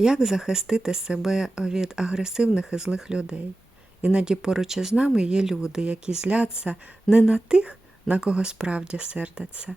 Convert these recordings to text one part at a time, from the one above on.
Як захистити себе від агресивних і злих людей? Іноді поруч із нами є люди, які зляться не на тих, на кого справді сердяться.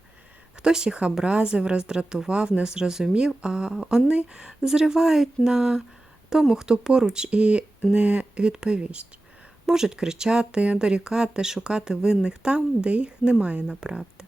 Хтось їх образив, роздратував, не зрозумів, а вони зривають на тому, хто поруч і не відповість. Можуть кричати, дорікати, шукати винних там, де їх немає направди.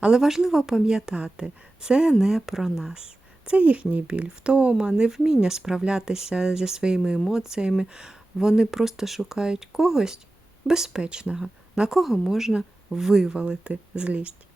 Але важливо пам'ятати, це не про нас. Це їхній біль, втома, невміння справлятися зі своїми емоціями. Вони просто шукають когось безпечного, на кого можна вивалити злість.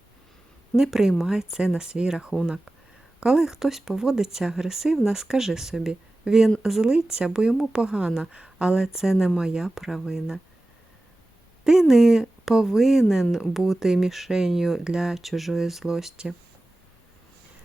Не приймай це на свій рахунок. Коли хтось поводиться агресивно, скажи собі, він злиться, бо йому погано, але це не моя провина. Ти не повинен бути мішенью для чужої злості.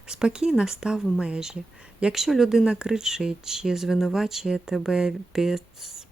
Спокійно став межі. Якщо людина кричить чи звинувачує тебе без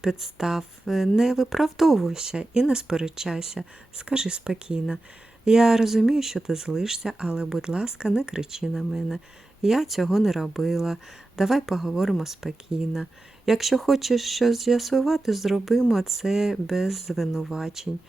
підстав, не виправдовуйся і не сперечайся, скажи спокійно. Я розумію, що ти злишся, але, будь ласка, не кричи на мене. Я цього не робила. Давай поговоримо спокійно. Якщо хочеш щось з'ясувати, зробимо це без звинувачень.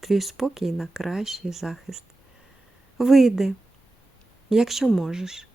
Твій спокій на кращий захист. Вийди, якщо можеш.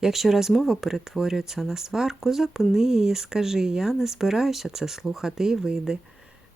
Якщо розмова перетворюється на сварку, зупини її, скажи, я не збираюся це слухати і вийди.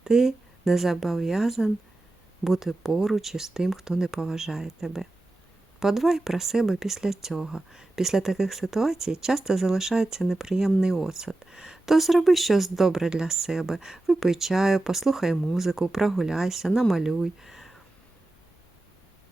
Ти не зобов'язан бути поруч із тим, хто не поважає тебе. Подбай про себе після цього. Після таких ситуацій часто залишається неприємний осад. То зроби щось добре для себе, випий чаю, послухай музику, прогуляйся, намалюй.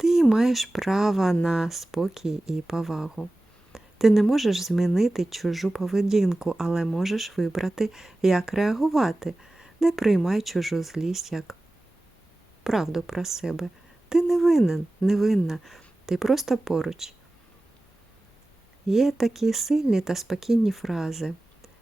Ти маєш право на спокій і повагу. Ти не можеш змінити чужу поведінку, але можеш вибрати, як реагувати. Не приймай чужу злість як правду про себе. Ти не винен, не винна, ти просто поруч. Є такі сильні та спокійні фрази.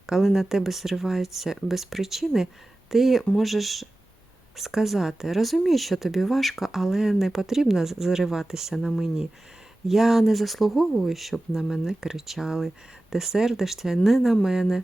Коли на тебе зриваються без причини, ти можеш сказати: розумію, що тобі важко, але не потрібно зриватися на мені. Я не заслуговую, щоб на мене кричали. Ти сердишся не на мене.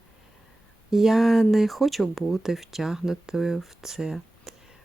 Я не хочу бути втягнутою в це.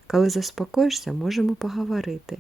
Коли заспокоїшся, можемо поговорити.